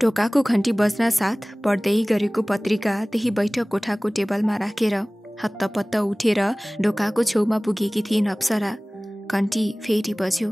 ढोकाको घन्टी बज्न साथ पढ्दै गरेको पत्रिका त्यही बैठक कोठाको टेबलमा राखेर हत्तपत्त उठेर ढोकाको छेउमा पुगेकी थिइन् अप्सरा। घन्टी फेरि बज्यो।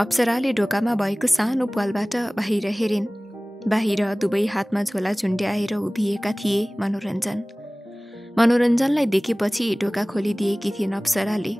अप्सराले ढोकामा भएको सानो पालबाट बाहिर हेरिन्। बाहिर दुवै हातमा झोला झुन्ड्याएर उभिएका थिए मनोरञ्जन। मनोरञ्जनलाई देखेपछि ढोका खोलिदिएकी थिइन् अप्सराले।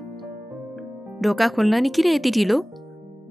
ढोका खोल्न नि किन यति ढिलो?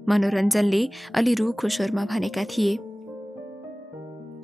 मनोरञ्जनले अलि रुखो स्वरमा भनेका थिए।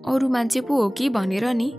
अरू मान्छे पो हो कि भनेर नि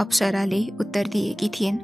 अप्सराले उत्तर दिएकी थिइन्।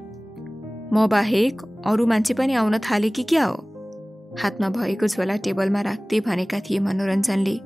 म बाहेक अरू मान्छे पनि आउन थाले कि क्या हो? हातमा भएको झोला टेबलमा राख्दै भनेका थिए मनोरञ्जनले।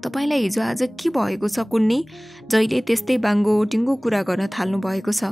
तपाईँलाई हिजो आज के भएको छ कुन्नी? जहिले त्यस्तै बाङ्गो टिङ्गो कुरा गर्न थाल्नु भएको छ।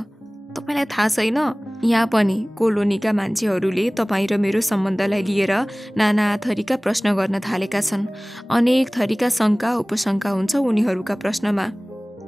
तपाईँलाई थाहा छैन? यहाँ पनि कोलोनीका मान्छेहरूले तपाईँ र मेरो सम्बन्धलाई लिएर नाना थरीका प्रश्न गर्न थालेका छन्। अनेक थरीका शङ्का उपशङ्का हुन्छ उनीहरूका प्रश्नमा।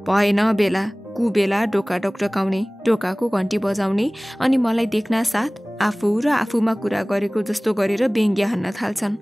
भएन बेला कुबेला डोका डोक्टकाउने डोकाको घन्टी बजाउने अनि मलाई देख्न साथ आफू र आफूमा कुरा गरेको जस्तो गरेर व्यङ्ग्य हान्न थाल्छन्।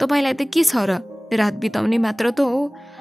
तपाईँलाई त के छ र? रात बिताउने मात्र त हो।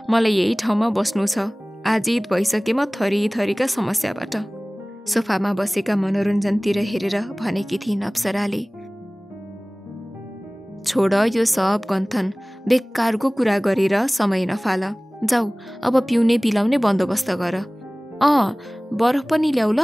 मलाई यही ठाउँमा बस्नु छ। आजित भइसकेमा थरी थरीका समस्याबाट। सोफामा बसेका मनोरञ्जनतिर हेरेर भनेकी थिइन् अप्सराले। छोड यो सब गन्थन। बेकारको कुरा गरेर समय नफाल। जाऊ अब पिउने पिलाउने बन्दोबस्त गर। अँ बरफ पनि ल्याउ ल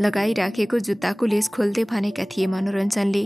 लगाइराखेको जुत्ताको लेस खोल्दै भनेका थिए मनोरञ्जनले।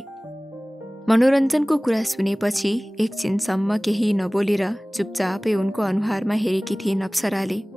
मनोरञ्जनको कुरा सुनेपछि एकछिनसम्म केही नबोलेर चुपचापै उनको अनुहारमा हेरेकी थिइन् अप्सराले।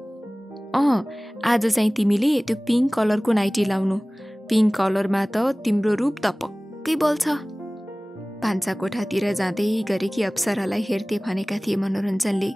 अँ आज चाहिँ तिमीले त्यो पिङ्क कलरको नाइटी लाउनु। पिङ्क कलरमा त तिम्रो रूप त पक्कै बल्छ। भान्सा कोठातिर जाँदै गरेकी अप्सरालाई हेर्दै भनेका थिए मनोरञ्जनले।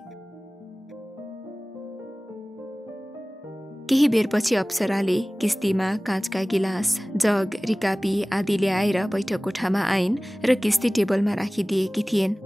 केही बेरपछि अप्सराले किस्तीमा काँचका गिलास जग रिकापी आदि ल्याएर बैठक कोठामा आइन् र किस्ती टेबलमा राखिदिएकी थिइन्।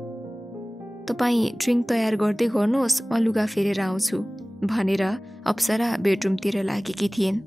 तपाईँ ड्रिङ्क तयार गर्दै गर्नुहोस् म लुगा फेरेर आउँछु। भनेर अप्सरा बेडरुमतिर लागेकी थिइन्।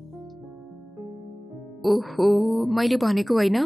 ओहो मैले भनेको होइन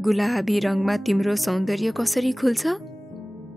गुलाबी रङमा तिम्रो सौन्दर्य कसरी खुल्छ?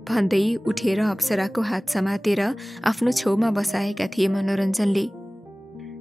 भन्दै उठेर अप्सराको हात समातेर आफ्नो छेउमा बसाएका थिए मनोरञ्जनले।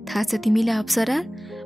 थाहा छ तिमीलाई अप्सरा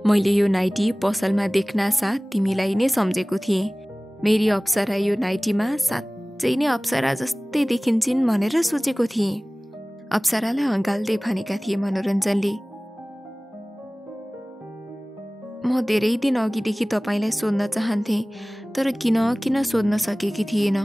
मैले यो नाइटी पसलमा देख्न साथ तिमीलाई नै सम्झेको थिएँ। मेरी अप्सरा यो नाइटीमा साँच्चै नै अप्सरा जस्तै देखिन्छन् भनेर सोचेको थिएँ। अप्सरालाई हँगाल्दै भनेका थिए मनोरञ्जनले। म धेरै दिन अघिदेखि तपाईँलाई सोध्न चाहन्थेँ तर किन किन सोध्न सकेकी थिएन?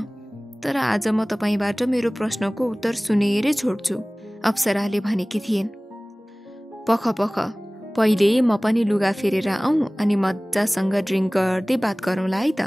तर आज म तपाईँबाट मेरो प्रश्नको उत्तर सुनेरै छोड्छु अप्सराले भनेकी थिइन्। पख पख पहिले म पनि लुगा फेरेर आउँ अनि मजासँग ड्रिङ्क गर्दै बात गरौँला है त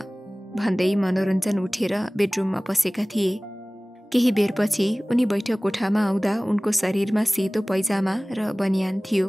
भन्दै मनोरञ्जन उठेर बेडरुममा पसेका थिए। केही बेरपछि उनी बैठक कोठामा आउँदा उनको शरीरमा सेतो पैजामा र बनियान थियो।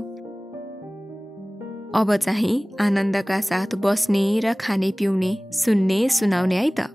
अब चाहिँ आनन्दका साथ बस्ने र खाने पिउने सुन्ने सुनाउने है त।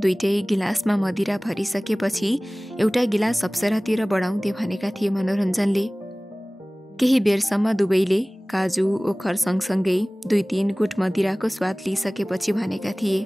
दुइटै गिलासमा मदिरा भरिसकेपछि एउटा गिलास अप्सरातिर बढाउँदै भनेका थिए मनोरञ्जनले। केही बेरसम्म दुवैले काजु ओखर सँगसँगै दुई तिन गुट मदिराको स्वाद लिइसकेपछि भनेका थिए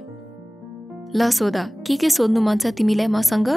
ल सोध के के सोध्नु मन छ तिमीलाई मसँग?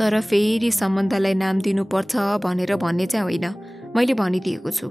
तर फेरि सम्बन्धलाई नाम दिनुपर्छ भनेर भन्ने चाहिँ होइन। मैले भनिदिएको छु।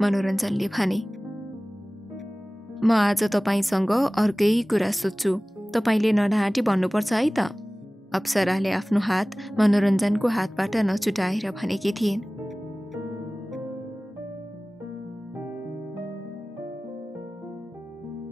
मनोरञ्जनले भने म आज तपाईँसँग अर्कै कुरा सोध्छु। तपाईँले नढाँटी भन्नुपर्छ है त। अप्सराले आफ्नो हात मनोरञ्जनको हातबाट नछुटाएर भनेकी थिइन्।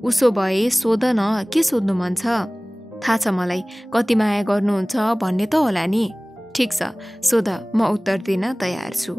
उसो भए सोध न के सोध्नु मन छ? थाहा छ मलाई। कति माया गर्नुहुन्छ भन्ने त होला नि। ठिक छ सोध म उत्तर दिन तयार छु।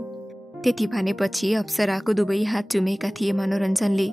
त्यति भनेपछि अप्सराको दुवै हात चुमेका थिए मनोरञ्जनले।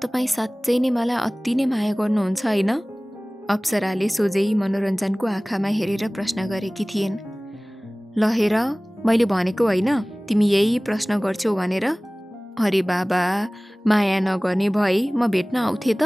तपाईँ साँच्चै नै मलाई अति नै माया गर्नुहुन्छ होइन? अप्सराले सोझै मनोरञ्जनको आँखामा हेरेर प्रश्न गरेकी थिइन्। ल मैले भनेको होइन तिमी यही प्रश्न गर्छौ भनेर। अरे बाबा माया नगर्ने भए म भेट्न आउँथे त।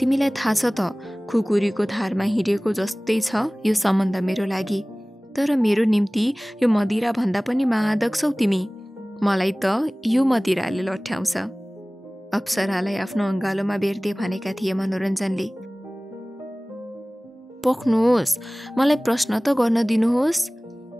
तिमीलाई थाहा छ त खुकुरीको धारमा हिँडेको जस्तै छ यो सम्बन्ध मेरो लागि। तर मेरो निम्ति यो मदिरा भन्दा पनि मादक छौ तिमी। मलाई त यो मदिराले लट्ठ्याउँछ अप्सरालाई आफ्नो अङ्गालोमा बेर्दै भनेका थिए मनोरञ्जनले। पोख्नुहोस् मलाई प्रश्न त गर्न दिनुहोस्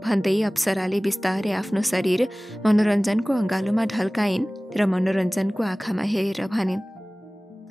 भन्दै अप्सराले बिस्तारै आफ्नो शरीर मनोरञ्जनको अँगालोमा ढल्काइन् र मनोरञ्जनको आँखामा हेरेर भनिन्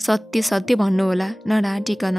सत्य सत्य भन्नुहोला नडाँटिकन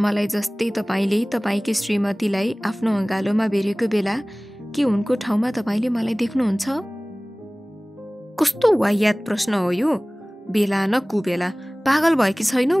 मलाई जस्तै तपाईँले तपाईँकी श्रीमतीलाई आफ्नो अँगालोमा बेरेको बेला के उनको ठाउँमा तपाईँले मलाई देख्नुहुन्छ? कस्तो वायात प्रश्न हो यो। बेला न कुबेला। पागल भएकी छैनौ।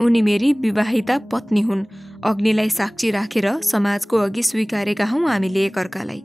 उनी मेरी विवाहिता पत्नी हुन्। अग्निलाई साक्षी राखेर समाजको अघि स्वीकारेका हौँ हामीले एकअर्कालाई।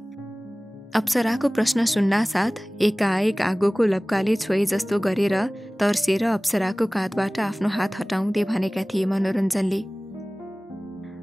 अप्सराको प्रश्न सुन्नासाथ एकाएक आगोको लप्काले छोए जस्तो गरेर तर्सेर अप्सराको काँधबाट आफ्नो हात हटाउँदै भनेका थिए मनोरञ्जनले।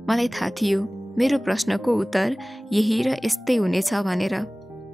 मलाई थाहा थियो मेरो प्रश्नको उत्तर यही र यस्तै हुनेछ भनेर।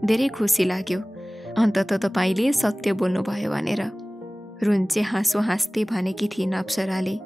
धेरै खुसी लाग्यो। अन्तत तपाईँले सत्य बोल्नुभयो भनेर। रुन्चे हाँसो हाँस्दै भनेकी थिइन् अप्सराले।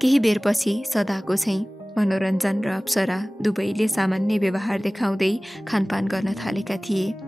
केही बेरपछि सदाको चाहिँ मनोरञ्जन र अप्सरा दुवैले सामान्य व्यवहार देखाउँदै खानपान गर्न थालेका थिए।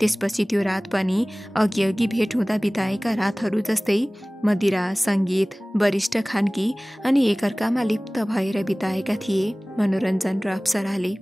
त्यसपछि त्यो रात पनि अघि भेट हुँदा बिताएका रातहरू जस्तै मदिरा सङ्गीत वरिष्ठ खानकी अनि एकअर्कामा लिप्त भएर बिताएका थिए मनोरञ्जन र अप्सराले।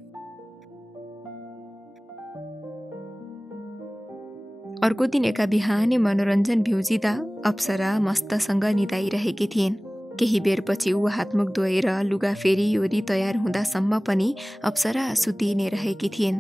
अर्को दिन एका बिहानै मनोरञ्जन भ्युजिँदा अप्सरा मस्तसँग निदाइरहेकी थिइन्। केही बेरपछि ऊ हातमुख धोएर लुगा फेरि ओरी तयार हुँदासम्म पनि अप्सरा सुति नै रहेकी थिइन्।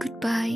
गुड बाई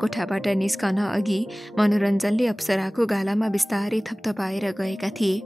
कोठाबाट निस्कन अघि मनोरञ्जनले अप्सराको गालामा बिस्तारै थपथपाएर गएका थिए।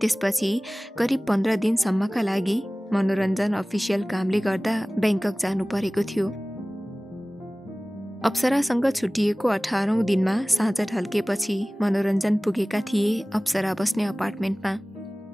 त्यसपछि करिब पन्ध्र दिनसम्मका लागि मनोरञ्जन अफिसियल कामले गर्दा ब्याङ्कक जानु परेको थियो। अप्सरासँग छुट्टिएको अठारौँ दिनमा साँझ ढल्केपछि मनोरञ्जन पुगेका थिए अप्सरा बस्ने अपार्टमेन्टमा।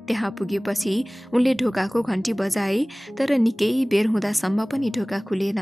त्यहाँ पुगेपछि उनले ढोकाको घन्टी बजाए तर निकै बेर हुँदासम्म पनि ढोका खुलेन।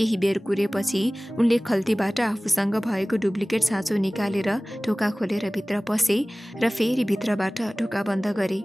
केही बेर कुरेपछि उनले खल्तीबाट आफूसँग भएको डुप्लिकेट साँचो निकालेर ढोका खोलेर भित्र पसे र फेरि भित्रबाट ढोका बन्द गरे।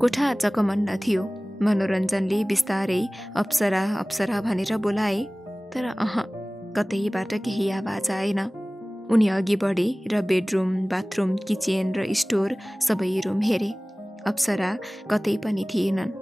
कोठा चकमन्न थियो। मनोरञ्जनले बिस्तारै अप्सरा अप्सरा भनेर बोलाए तर अह कतैबाट केही आवाज आएन। उनी अघि बढे र बेडरुम बाथरुम किचन र स्टोर सबै रुम हेरे। अप्सरा कतै पनि थिएनन्।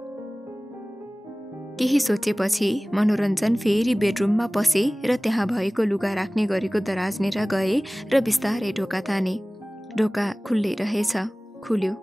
केही सोचेपछि मनोरञ्जन फेरि बेडरुममा पसे र त्यहाँ भएको लुगा राख्ने गरेको दराजनेर गए र बिस्तारै ढोका ताने। ढोका खुल्लै रहेछ खुल्यो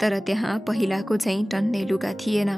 तर त्यहाँ पहिलाको चाहिँ टन्ने लुगा थिएन।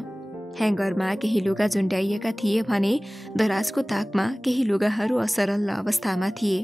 ह्याङ्गरमा केही लुगा झुन्ड्याइएका थिए भने दराजको ताकमा केही लुगाहरू असरल अवस्थामा थिए।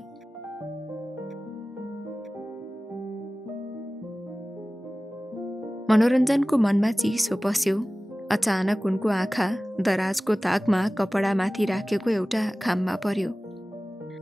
मनोरञ्जनको मनमा चिसो पस्यो। अचानक उनको आँखा दराजको ताकमा कपडामाथि राखेको एउटा खाममा पर्यो।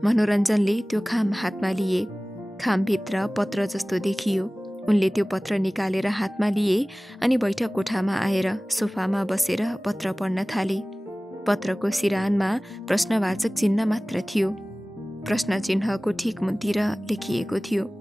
मनोरञ्जनले त्यो खाम हातमा लिए। खामभित्र पत्र जस्तो देखियो। उनले त्यो पत्र निकालेर हातमा लिए अनि बैठक कोठामा आएर सोफामा बसेर पत्र पढ्न थाले। पत्रको सिरानमा प्रश्नवाचक चिन्ह मात्र थियो। प्रश्न चिन्हको ठिक मुन्तिर लेखिएको थियो।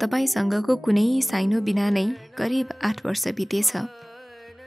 तपाईँसँगको कुनै साइनो बिना नै करिब आठ वर्ष बितेछ।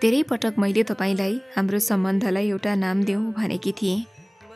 धेरै पटक मैले तपाईँलाई हाम्रो सम्बन्धलाई एउटा नाम दिउँ भनेकी थिएँ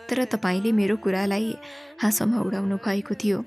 तर तपाईँले मेरो कुरालाई हाँसोमा उडाउनु भएको थियो।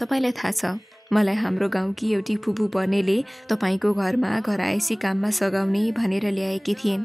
तपाईँलाई थाहा छ मलाई हाम्रो गाउँकी एउटी फुपू पर्नेले तपाईँको घरमा घरायसी काममा सघाउने भनेर ल्याएकी थिइन्।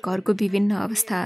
घरको विभिन्न अवस्था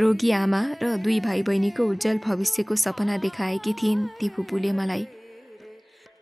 रोगी आमा र दुई भाइ बहिनीको उज्जवल भविष्यको सपना देखाएकी थिइन् ती फुपूले मलाई।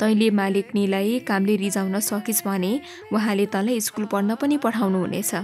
तैँले मालिकनीलाई कामले रिजाउन सकिस् भने उहाँले तँलाई स्कुल पढ्न पनि पठाउनुहुनेछ।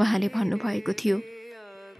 उहाँले भन्नुभएको थियो।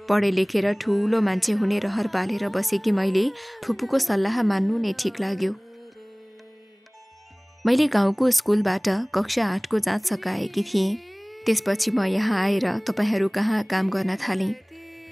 पढे लेखेर ठुलो मान्छे हुने रहर पालेर बसेकी मैले फुपूको सल्लाह मान्नु नै ठिक लाग्यो। मैले गाउँको स्कुलबाट कक्षा आठको जाँच सकाएकी थिएँ। त्यसपछि म यहाँ आएर तपाईँहरू कहाँ काम गर्न थालेँ।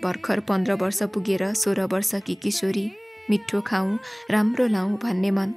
भर्खर पन्ध्र वर्ष पुगेर सोह्र वर्षकी किशोरी मिठो खाउँ राम्रो लाउँ भन्ने मन।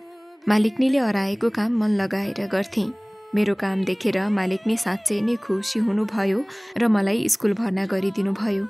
मालिकनीले हराएको काम मन लगाएर गर्थेँ। मेरो काम देखेर मालिकनी साँच्चै नै खुसी हुनुभयो र मलाई स्कुल भर्ना गरिदिनु भयो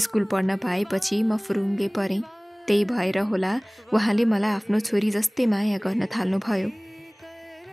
स्कुल पढ्न पाएपछि म फुरुङ्गे परेँ। त्यही भएर होला उहाँले मलाई आफ्नो छोरी जस्तै माया गर्न थाल्नुभयो।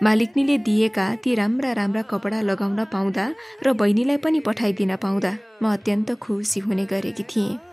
मालिकनीले दिएका ती राम्रा राम्रा कपडा लगाउन पाउँदा र बहिनीलाई पनि पठाइदिन पाउँदा म अत्यन्त खुसी हुने गरेकी थिएँ।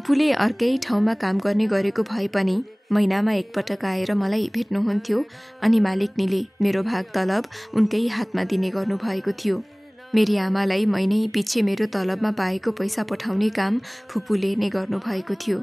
उपुले अर्कै ठाउँमा काम गर्ने गरेको भए पनि महिनामा एकपटक आएर मलाई भेट्नुहुन्थ्यो अनि मालिकनीले मेरो भाग तलब उनकै हातमा दिने गर्नुभएको थियो। मेरी आमालाई महिनै पछि मेरो तलबमा पाएको पैसा पठाउने काम फुपूले नै गर्नुभएको थियो।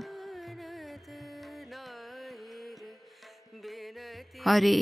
अरे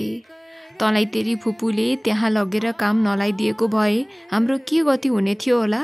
तँलाई तेरी फुपूले त्यहाँ लगेर काम नलाइदिएको भए हाम्रो के गति हुने थियो होला?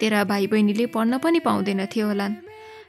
तेरा भाइ बहिनीले पढ्न पनि पाउँदैनथ्यो होला।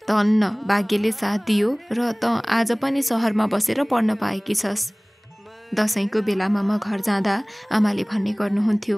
तन्न भाग्यले साथ दियो र त आज पनि सहरमा बसेर पढ्न पाएकी छस्। दसैँको बेलामा म घर जाँदा आमाले भन्ने गर्नुहुन्थ्यो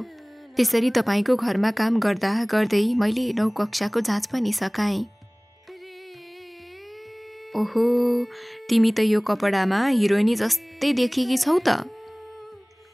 त्यसरी तपाईँको घरमा काम गर्दा गर्दै मैले नौ कक्षाको जाँच पनि सकाएँ। ओहो तिमी त यो कपडामा हिरोइनी जस्तै देखेकी छौ त।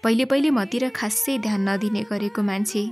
पहिले पहिले मतिर खासै ध्यान नदिने गरेको मान्छे।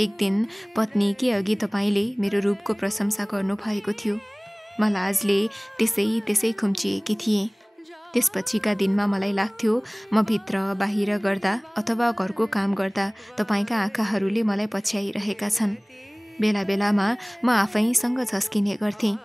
एक दिन पत्नी के अघि तपाईँले मेरो रूपको प्रशंसा गर्नुभएको थियो। म लाजले त्यसै त्यसै खुम्चिएकी थिएँ। त्यसपछिका दिनमा मलाई लाग्थ्यो म भित्र बाहिर गर्दा अथवा घरको काम गर्दा तपाईँका आँखाहरूले मलाई पछ्याइरहेका छन्। बेला बेलामा म आफैसँग झस्किने गर्थेँ।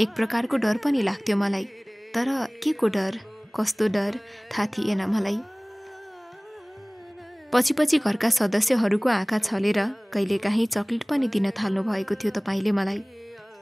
एक प्रकारको डर पनि लाग्थ्यो मलाई। तर के को डर कस्तो डर थाहा थिएन मलाई। पछि पछि घरका सदस्यहरूको आँखा छलेर कहिलेकाहीँ चक्लेट पनि दिन थाल्नु भएको थियो तपाईँले मलाई।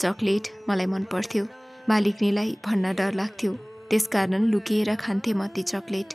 चक्लेट मलाई मन पर्थ्यो। मालिकनीलाई भन्न डर लाग्थ्यो। त्यसकारण लुकिएर खान्थे म ती चक्लेट।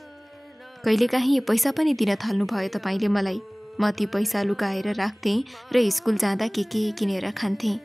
कहिलेकाहीँ पैसा पनि दिन थाल्नुभयो तपाईँले मलाई। म ती पैसा लुकाएर राख्थेँ र स्कुल जाँदा के के किनेर खान्थेँ।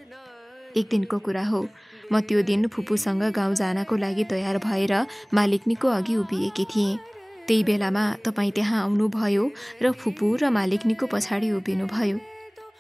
एक दिनको कुरा हो। म त्यो दिन फुपूसँग गाउँ जानको लागि तयार भएर मालिकनीको अघि उभिएकी थिएँ। त्यही बेलामा तपाईँ त्यहाँ आउनुभयो र फुपू र मालिकनीको पछाडि उभिनुभयो।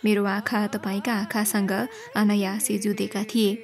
मेरो आँखा तपाईँका आँखासँग अनायासे जुधेका थिए।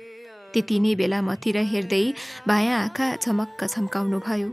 त्यति नै बेला मतिर हेर्दै बायाँ आँखा झमक्क छम्काउनु भयो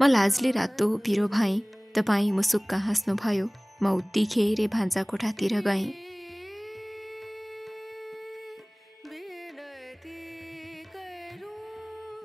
म लाजले रातो पिरो भएँ। तपाईँ मुसुक्क हाँस्नुभयो। म उत्तिखेर भान्जा कोठातिर गएँ।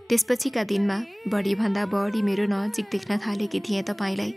त्यसपछिका दिनमा बढीभन्दा बढी मेरो नजिक देख्न थालेकी थिएँ तपाईँलाई।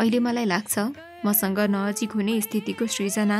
अहिले मलाई लाग्छ मसँग नजिक हुने स्थितिको सृजना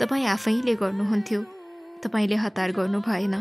तपाईँ आफैले गर्नुहुन्थ्यो। तपाईँले हतार गर्नु भएन।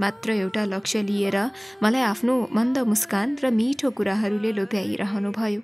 मात्र एउटा लक्ष्य लिएर मलाई आफ्नो मन्द मुस्कान र मिठो कुराहरूले लोभ्याइरहनु भयो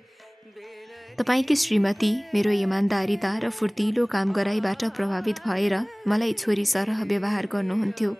तपाईँकी श्रीमती मेरो इमान्दारिता र फुर्तिलो काम गराइबाट प्रभावित भएर मलाई छोरी सरह व्यवहार गर्नुहुन्थ्यो।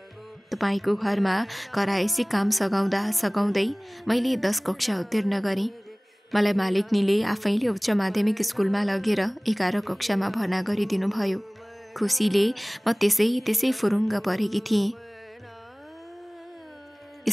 तपाईँको घरमा कराएसी काम सघाउँदा सघाउँदै मैले दस कक्षा उत्तीर्ण गरेँ। मलाई मालिकनीले आफैले उच्च माध्यमिक स्कुलमा लगेर एघार कक्षामा भर्ना गरिदिनु भयो खुसीले म त्यसै त्यसै फुरुङ्ग परेकी थिएँ।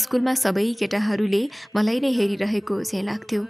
स्कुलमा सबै केटाहरूले मलाई नै हेरिरहेको चाहिँ लाग्थ्यो।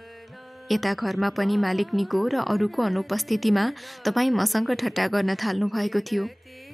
यता घरमा पनि मालिकनीको र अरूको अनुपस्थितिमा तपाईँ मसँग ठट्टा गर्न थाल्नु भएको थियो।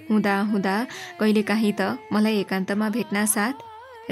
हुँदा हुँदा कहिलेकाहीँ त मलाई एकान्तमा भेट्न साथ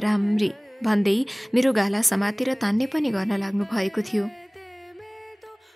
राम्री भन्दै मेरो गाला समातेर तान्ने पनि गर्न लाग्नु भएको थियो।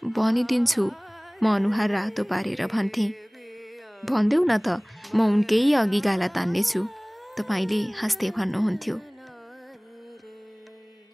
भनिदिन्छु। म अनुहार रातो पारेर भन्थेँ। भनिदेऊ न त म उनकै अघि गाला तान्नेछु। तपाईँले हाँस्दै भन्नुहुन्थ्यो।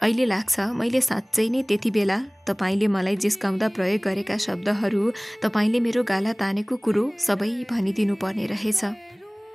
अहिले लाग्छ मैले साँच्चै नै त्यति बेला तपाईँले मलाई जिस्काउँदा प्रयोग गरेका शब्दहरू तपाईँले मेरो गाला तानेको कुरो सबै भनिदिनु पर्ने रहेछ।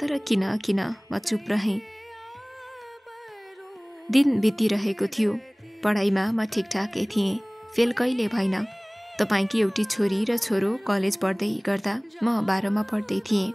तर किन किन म चुप रहेँ। दिन बितिरहेको थियो। पढाइमा म ठिकठाकै थिएँ। फेल कहिले भइन तपाईँकी एउटी छोरी र छोरो कलेज पढ्दै गर्दा म बाह्रमा पढ्दै थिएँ।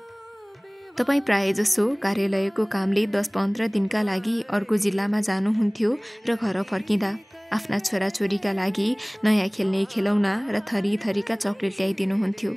तपाईँ प्रायजसो कार्यालयको कामले दस पन्ध्र दिनका लागि अर्को जिल्लामा जानुहुन्थ्यो र घर फर्किँदा आफ्ना छोराछोरीका लागि नयाँ खेल्ने खेलौना र थरी थरीका चक्लेट ल्याइदिनुहुन्थ्यो।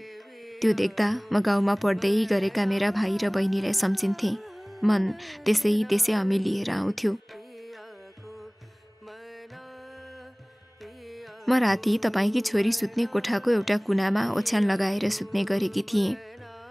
त्यो देख्दा म गाउँमा पढ्दै गरेका मेरा भाइ र बहिनीलाई सम्झिन्थेँ। मन त्यसै त्यसै अमिलिएर आउँथ्यो। म राति तपाईँकी छोरी सुत्ने कोठाको एउटा कुनामा ओछ्यान लगाएर सुत्ने गरेकी थिएँ।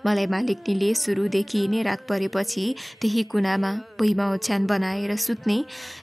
मलाई मालिकनीले सुरुदेखि नै रात परेपछि त्यही कुनामा भुइँमा ओछ्यान बनाएर सुत्ने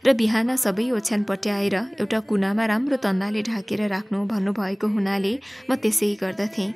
र बिहान सबै ओछ्यान पट्याएर एउटा कुनामा राम्रो तन्नाले ढाकेर राख्नु भन्नुभएको हुनाले म त्यसै गर्दथेँ।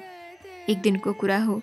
एक दिनको कुरा हो।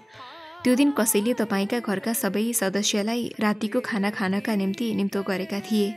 त्यो दिन कसैले तपाईँका घरका सबै सदस्यलाई रातिको खाना खानका निम्ति निम्तो गरेका थिए।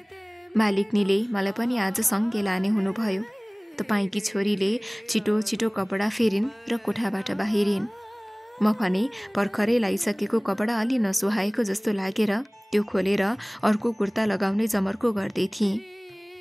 मालिकनीले मलाई पनि आज सँगै लाने हुनुभयो। तपाईँकी छोरीले छिटो छिटो कपडा फेरिन् र कोठाबाट बाहिरिन्। म भने भर्खरै लगाइसकेको कपडा अलि नसुहाएको जस्तो लागेर त्यो खोलेर अर्को कुर्ता लगाउने जमर्को गर्दै थिएँ।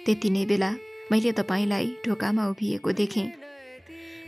त्यति नै बेला मैले तपाईँलाई ढोकामा उभिएको देखेँ।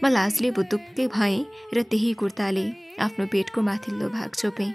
म लाजले भुतुक्कै भएँ र त्यही कुर्ताले आफ्नो पेटको माथिल्लो भाग छोपेँ।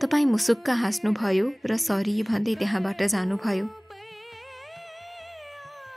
तपाईँ मुसुक्क हाँस्नुभयो र सरी भन्दै त्यहाँबाट जानुभयो।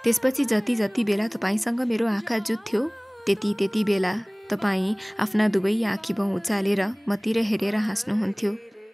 त्यसपछि जति जति बेला तपाईँसँग मेरो आँखा जुत्थ्यो त्यति त्यति बेला तपाईँ आफ्ना दुवै आँखी बाउ उचालेर मतिर हेरेर हाँस्नुहुन्थ्यो।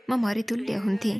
म मरेतुल्य हुन्थेँ।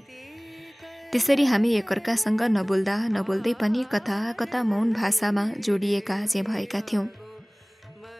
त्यसरी हामी एकअर्कासँग नबोल्दा नबोल्दै पनि कता कता मौन भाषामा जोडिएका चाहिँ भएका थियौँ।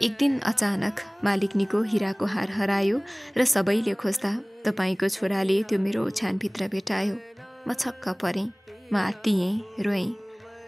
एक दिन अचानक मालिकनीको हिराको हार हरायो र सबैले खोज्दा तपाईँको छोराले त्यो मेरो ओछ्यानभित्र भेटायो। म छक्क परेँ म आत्तिएँ रोएँ।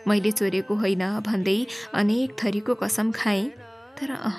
मैले चोरेको होइन भन्दै अनेक थरीको कसम खाएँ। तर अह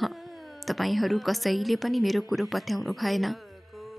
तपाईँहरू कसैले पनि मेरो कुरो पत्याउनु भएन।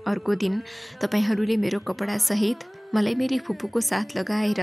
अर्को दिन तपाईँहरूले मेरो कपडासहित मलाई मेरी फुपूको साथ लगाएर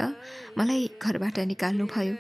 मलाई घरबाट निकाल्नुभयो।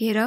हेर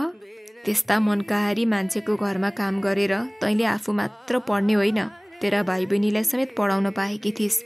त्यस्ता मनकाहारी मान्छेको घरमा काम गरेर तैँले आफू मात्र पढ्ने होइन। तेरा भाइ बहिनीलाई समेत पढाउन पाएकी थिइस्।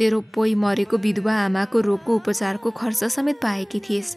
तेरो पोइ मरेको विधवा आमाको रोगको उपचारको खर्च समेत पाएकी थिइस्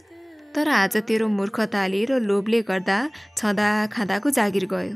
तर आज तेरो मूर्खताले र लोभले गर्दा छँदा खाँदाको जागिर गयो।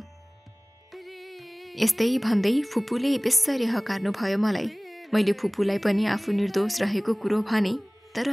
यस्तै भन्दै फुपूले बेसरी हकार्नु भयो मलाई। मैले फुपूलाई पनि आफू निर्दोष रहेको कुरो भने तर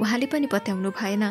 उहाँले पनि पत्याउनु भएन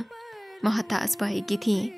म हताश भएकी थिएँ।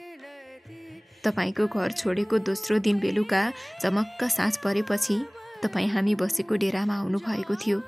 तपाईँको घर छोडेको दोस्रो दिन बेलुका चमक्क साँझ परेपछि तपाईँ हामी बसेको डेरामा आउनुभएको थियो।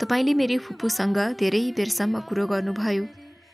तपाईँले मेरी फुपूसँग धेरै बेरसम्म कुरो गर्नुभयो।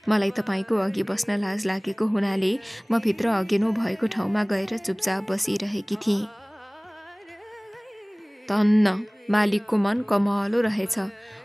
मलाई तपाईँको अघि बस्न लाज लागेको हुनाले म भित्र अघिनो भएको ठाउँमा गएर चुपचाप बसिरहेकी थिएँ। तन्न मालिकको मन कमलो रहेछ।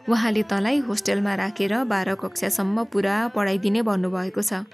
उहाँले तँलाई होस्टेलमा राखेर बाह्र कक्षासम्म पुरा पढाइदिने भन्नुभएको छ।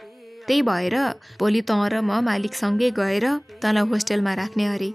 त्यही भएर भोलि तँ र म मालिकसँगै गएर तँलाई होस्टेलमा राख्ने अरे।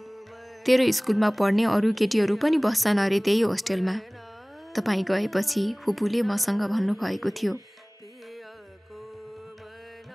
तेरो स्कुलमा पढ्ने अरू केटीहरू पनि बस्छन् अरे त्यही होस्टेलमा। तपाईँ गएपछि फुपूले मसँग भन्नुभएको थियो।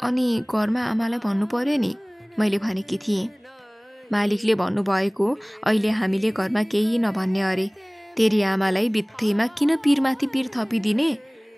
अनि घरमा आमालाई भन्नु पर्यो नि मैले भनेकी थिएँ। मालिकले भन्नुभएको अहिले हामीले घरमा केही नभन्ने अरे। तेरी आमालाई बित्थैमा किन पिरमाथि पिर थपिदिने?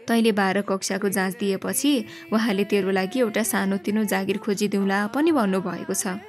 तैँले बाह्र कक्षाको जाँच दिएपछि उहाँले तेरो लागि एउटा सानोतिनो जागिर खोजिदिउँला पनि भन्नुभएको छ।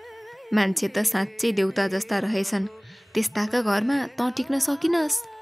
मान्छे त साँच्चै देउता जस्ता रहेछन्। त्यस्ताका घरमा तँ टिक्न सकिनस्।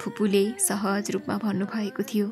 फुपूले सहज रूपमा भन्नुभएको थियो।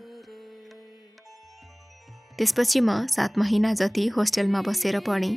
त्यसपछि म सात महिना जति होस्टेलमा बसेर पढेँ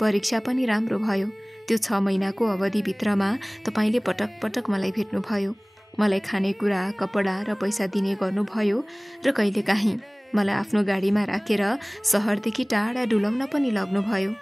परीक्षा पनि राम्रो भयो। त्यो छ महिनाको अवधिभित्रमा तपाईँले पटक पटक मलाई भेट्नुभयो। मलाई खानेकुरा कपडा र पैसा दिने गर्नुभयो र कहिलेकाहीँ मलाई आफ्नो गाडीमा राखेर सहरदेखि टाढा डुलाउन पनि लग्नुभयो।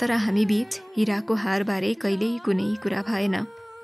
तर हामी बिच हिराको हारबारे कहिल्यै कुनै कुरा भएन।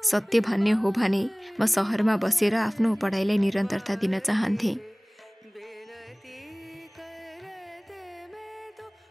सत्य भन्ने हो भने म सहरमा बसेर आफ्नो पढाइलाई निरन्तरता दिन चाहन्थेँ।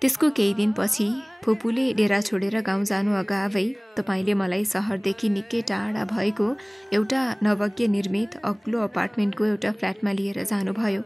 त्यसको केही दिनपछि फुपूले डेरा छोडेर गाउँ जानु अगावै तपाईँले मलाई सहरदेखि निकै टाढा भएको एउटा नवज्ञ निर्मित अग्लो अपार्टमेन्टको एउटा फ्ल्याटमा लिएर जानुभयो।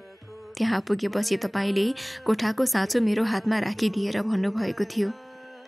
त्यहाँ पुगेपछि तपाईँले कोठाको साँचो मेरो हातमा राखिदिएर भन्नुभएको थियो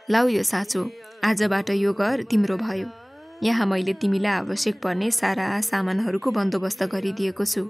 लाउ यो साँचो आजबाट यो घर तिम्रो भयो। यहाँ मैले तिमीलाई आवश्यक पर्ने सारा सामानहरूको बन्दोबस्त गरिदिएको छु।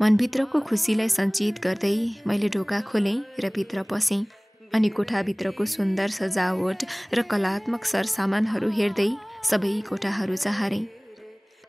मनभित्रको खुसीलाई सञ्चित गर्दै मैले ढोका खोलेँ र भित्र पसेँ अनि कोठाभित्रको सुन्दर सजावट र कलात्मक सरसामानहरू हेर्दै सबै कोठाहरू चाहारेँ।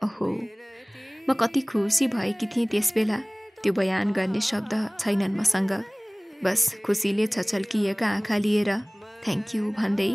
ओहो म कति खुसी भएकी थिएँ त्यसबेला। त्यो बयान गर्ने शब्द छैनन् मसँग। बस खुसीले छछल्किएका आँखा लिएर थ्याङ्क यू भन्दै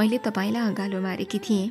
मैले तपाईँलाई अँगालो मारेकी थिएँ।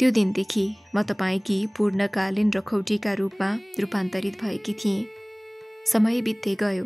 त्यो दिनदेखि म तपाईँकी पूर्णकालीन रखौटीका रूपमा रूपान्तरित भएकी थिएँ। समय बित्दै गयो।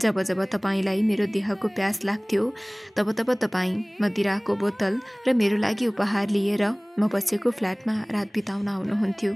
जब जब तपाईँलाई मेरो देहको प्यास लाग्थ्यो तब तब तपाईँ मदिराको बोतल र मेरो लागि उपहार लिएर म बसेको फ्ल्याटमा रात बिताउन आउनुहुन्थ्यो।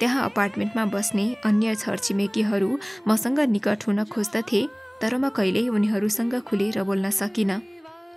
त्यहाँ अपार्टमेन्टमा बस्ने अन्य छरछिमेकीहरू मसँग निकट हुन खोज्दथे तर म कहिल्यै उनीहरूसँग खुलेर बोल्न सकिनँ।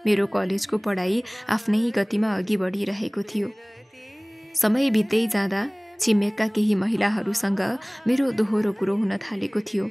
मेरो कलेजको पढाइ आफ्नै गतिमा अघि बढिरहेको थियो। समय बित्दै जाँदा छिमेकका केही महिलाहरूसँग मेरो दोहोरो कुरो हुन थालेको थियो।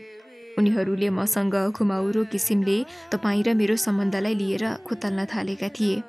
उनीहरूले मसँग घुमाउरो किसिमले तपाईँ र मेरो सम्बन्धलाई लिएर खोतल्न थालेका थिए।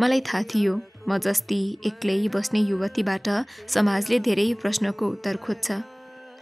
मलाई थाहा थियो म जस्ती एक्लै बस्ने युवतीबाट समाजले धेरै प्रश्नको उत्तर खोज्छ।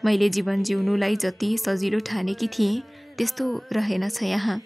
मैले जीवन जिउनुलाई जति सजिलो ठानेकी थिएँ त्यस्तो रहेनछ यहाँ।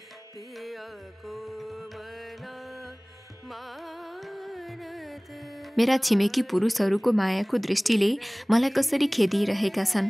मेरा छिमेकी पुरुषहरूको मायाको दृष्टिले मलाई कसरी खेदिरहेका छन्?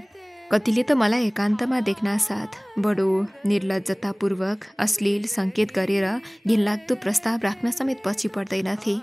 कतिले त मलाई एकान्तमा देख्न साथ बडो निर्लजतापूर्वक अश्लील सङ्केत गरेर घिनलाग्दो प्रस्ताव राख्न समेत पछि पर्दैनथे।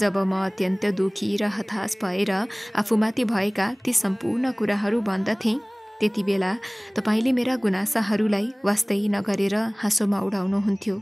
जब म अत्यन्त दुखी र हताश भएर आफूमाथि भएका ती सम्पूर्ण कुराहरू भन्दथेँ त्यति बेला तपाईँले मेरा गुनासाहरूलाई वास्तै नगरेर हाँसोमा उडाउनुहुन्थ्यो।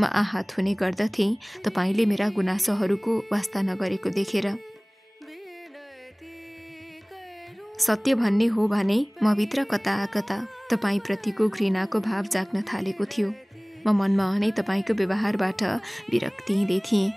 म आहत हुने गर्दथेँ तपाईँले मेरा गुनासोहरूको वास्ता नगरेको देखेर। सत्य भन्ने हो भने म भित्र कता कता तपाईँप्रतिको घृणाको भाव जाग्न थालेको थियो। म मनमा नै तपाईँको व्यवहारबाट विरक्ति हिँड्दै थिएँ।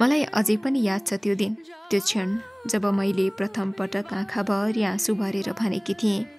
मलाई अझै पनि याद छ त्यो दिन। त्यो क्षण जब मैले प्रथम पटक आँखाभरि आँसु भरेर भनेकी थिएँ।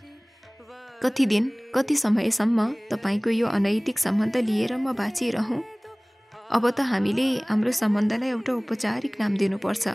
कति दिन कति समयसम्म तपाईँको यो अनैतिक सम्बन्ध लिएर म बाँचिरहँ? अब त हामीले हाम्रो सम्बन्धलाई एउटा औपचारिक नाम दिनुपर्छ।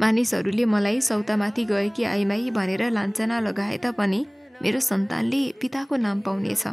मानिसहरूले मलाई सौतामाथि गएकी आइमाई भनेर लान्छना लगाए तापनि मेरो सन्तानले पिताको नाम पाउनेछ।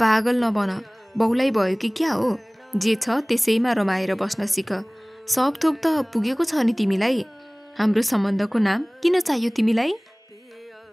पागल नबन बहुलाई भयो कि क्या हो? जे छ त्यसैमा रमाएर बस्न सिक। सब थोक त पुगेको छ नि तिमीलाई। हाम्रो सम्बन्धको नाम किन चाहियो तिमीलाई?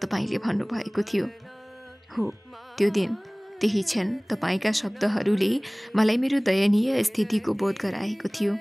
तपाईँले भन्नुभएको थियो। हो त्यो दिन त्यही क्षण तपाईँका शब्दहरूले मलाई मेरो दयनीय स्थितिको बोध गराएको थियो।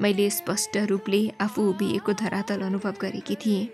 मैले स्पष्ट रूपले आफू उभिएको धरातल अनुभव गरेकी थिएँ।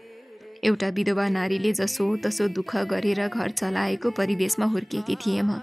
एउटा विधवा नारीले जसो तसो दुःख गरेर घर चलाएको परिवेशमा हुर्किएकी थिएँ म।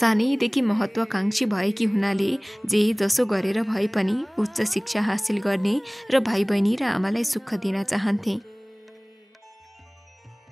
सानैदेखि महत्त्वाकाङ्क्षी भएकी हुनाले जे जसो गरेर भए पनि उच्च शिक्षा हासिल गर्ने र भाइ बहिनी र आमालाई सुख दिन चाहन्थे।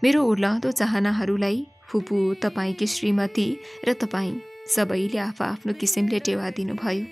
मेरो उर्लहदो चाहनाहरूलाई फुपू तपाईँकी श्रीमती र तपाईँ सबैले आफू आफ्नो किसिमले टेवा दिनुभयो।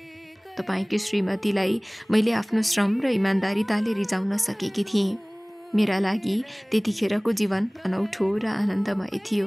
तपाईँकी श्रीमतीलाई मैले आफ्नो श्रम र इमान्दारिताले रिजाउन सकेकी थिएँ। मेरा लागि त्यतिखेरको जीवन अनौठो र आनन्दमय थियो।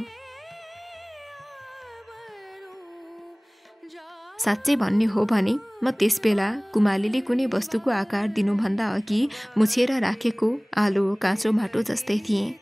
साँच्चै भन्ने हो भने म त्यसबेला कुमालीले कुनै वस्तुको आकार दिनुभन्दा अघि मुछेर राखेको आलो काँचो माटो जस्तै थिएँ।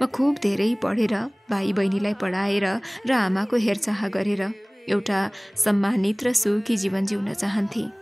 म खुब धेरै पढेर भाइ बहिनीलाई पढाएर र आमाको हेरचाह गरेर एउटा सम्मानित र सुखी जीवन जिउन चाहन्थेँ।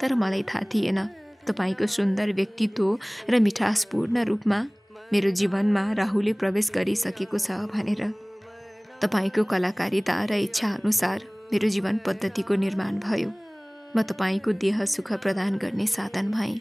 तर मलाई थाहा थिएन तपाईँको सुन्दर व्यक्तित्व र मिठासपूर्ण रूपमा मेरो जीवनमा राहुले प्रवेश गरिसकेको छ भनेर। तपाईँको कलाकारिता र इच्छा अनुसार मेरो जीवन पद्धतिको निर्माण भयो। म तपाईँको देह सुख प्रदान गर्ने साधन भएँ।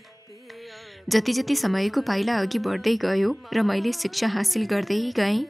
जति जति समयको पाइला अघि बढ्दै गयो र मैले शिक्षा हासिल गर्दै गएँ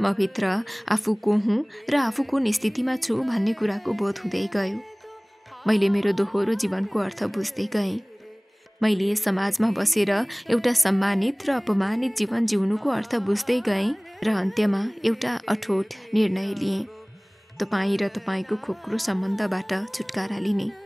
म भित्र आफू को हुँ र आफू कुन स्थितिमा छु भन्ने कुराको बोध हुँदै गयो। मैले मेरो दोहोरो जीवनको अर्थ बुझ्दै गएँ। मैले समाजमा बसेर एउटा सम्मानित र अपमानित जीवन जिउनुको अर्थ बुझ्दै गएँ र अन्त्यमा एउटा अठोट निर्णय लिएँ। तपाईँ र तपाईँको खोक्रो सम्बन्धबाट छुटकारा लिने।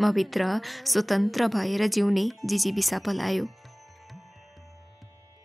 म भित्र स्वतन्त्र भएर जिउने जिजीविसा पलायो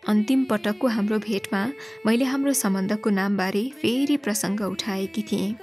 अन्तिम पटकको हाम्रो भेटमा मैले हाम्रो सम्बन्धको नामबारे फेरि प्रसङ्ग उठाएकी थिएँ।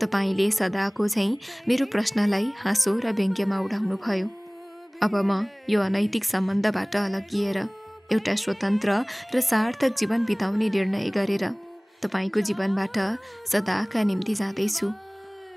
तपाईँले सदाको झैँ मेरो प्रश्नलाई हाँसो र व्यङ्ग्यमा उडाउनु भयो अब म यो अनैतिक सम्बन्धबाट अलगिएर एउटा स्वतन्त्र र सार्थक जीवन बिताउने निर्णय गरेर तपाईँको जीवनबाट सदाका निम्ति जाँदैछु।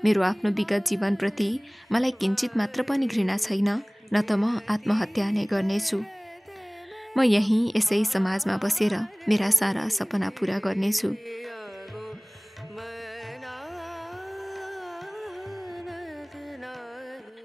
मेरो आफ्नो विगत जीवनप्रति मलाई किन्चित मात्र पनि घृणा छैन न त म आत्महत्या नै गर्नेछु। म यहीँ यसै समाजमा बसेर मेरा सारा सपना पुरा गर्नेछु।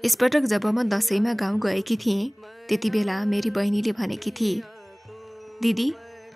यसपटक जब म दसैँमा गाउँ गएकी थिएँ त्यति बेला मेरी बहिनीले भनेकी थिए दिदी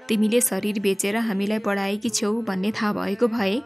तिमीले शरीर बेचेर हामीलाई पढाएकी छेउ भन्ने थाहा भएको भए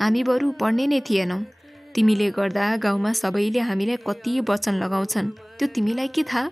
हामी बरु पढ्ने नै थिएनौँ। तिमीले गर्दा गाउँमा सबैले हामीलाई कति वचन लगाउँछन्। त्यो तिमीलाई के थाहा?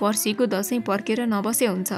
पर्सिको दसैँ पर्केर नबसे हुन्छ।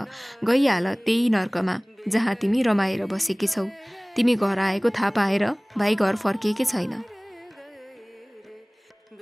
गइहाल त्यही नर्कमा जहाँ तिमी रमाएर बसेकी छौ। तिमी घर आएको थाहा पाएर भाइ घर फर्किएकै छैन।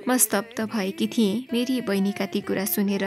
म स्तब्ध भएकी थिएँ मेरी बहिनीका ती कुरा सुनेर।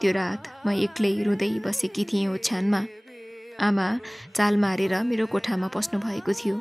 त्यो रात म एक्लै रुँदै बसेकी थिएँ ओछ्यानमा। आमा चाल मारेर मेरो कोठामा पस्नु भएको थियो।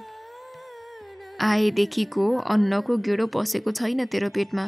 आएदेखिको अन्नको गेडो पसेको छैन तेरो पेटमा।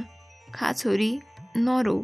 खा छोरी नरो।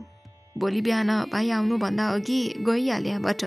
भोलि बिहान भाइ आउनुभन्दा अघि गइहाले यहाँबाट।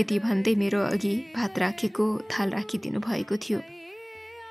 यति भन्दै मेरो अघि भात राखेको थाल राखिदिनु भएको थियो।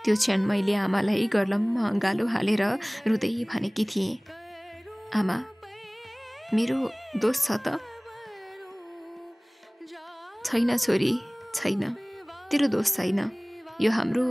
त्यो क्षण मैले आमालाई गर्लममा गालो हालेर रुँदै भनेकी थिएँ। आमा मेरो दोष छ त? छैन छोरी छैन। तेरो दोष छैन। यो हाम्रो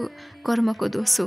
कर्मको दोष हो।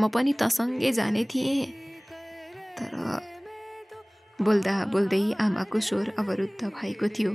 म पनि तसँगै जाने थिएँ। तर बोल्दा बोल्दै आमाको स्वर अवरुद्ध भएको थियो।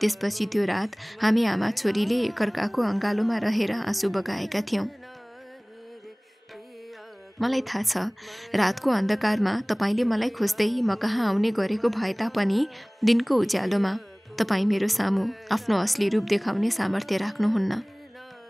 त्यसपछि त्यो रात हामी आमा छोरीले एकअर्काको अङ्गालोमा रहेर आँसु बगाएका थियौँ। मलाई थाहा छ रातको अन्धकारमा तपाईँले मलाई खोज्दै म कहाँ आउने गरेको भए तापनि दिनको उज्यालोमा तपाईँ मेरो सामु आफ्नो असली रूप देखाउने सामर्थ्य राख्नुहुन्न।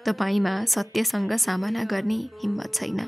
तपाईँमा सत्यसँग सामना गर्ने हिम्मत छैन।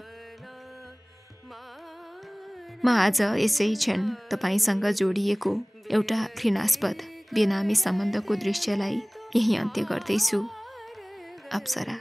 म आज यसै क्षण तपाईँसँग जोडिएको एउटा घृणास्पद बेनामी सम्बन्धको दृश्यलाई यही अन्त्य गर्दैछु। अप्सरा।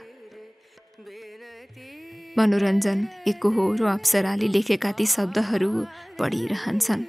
मनोरञ्जन एकहोरो अप्सराले लेखेका ती शब्दहरू पढिरहन्छन्।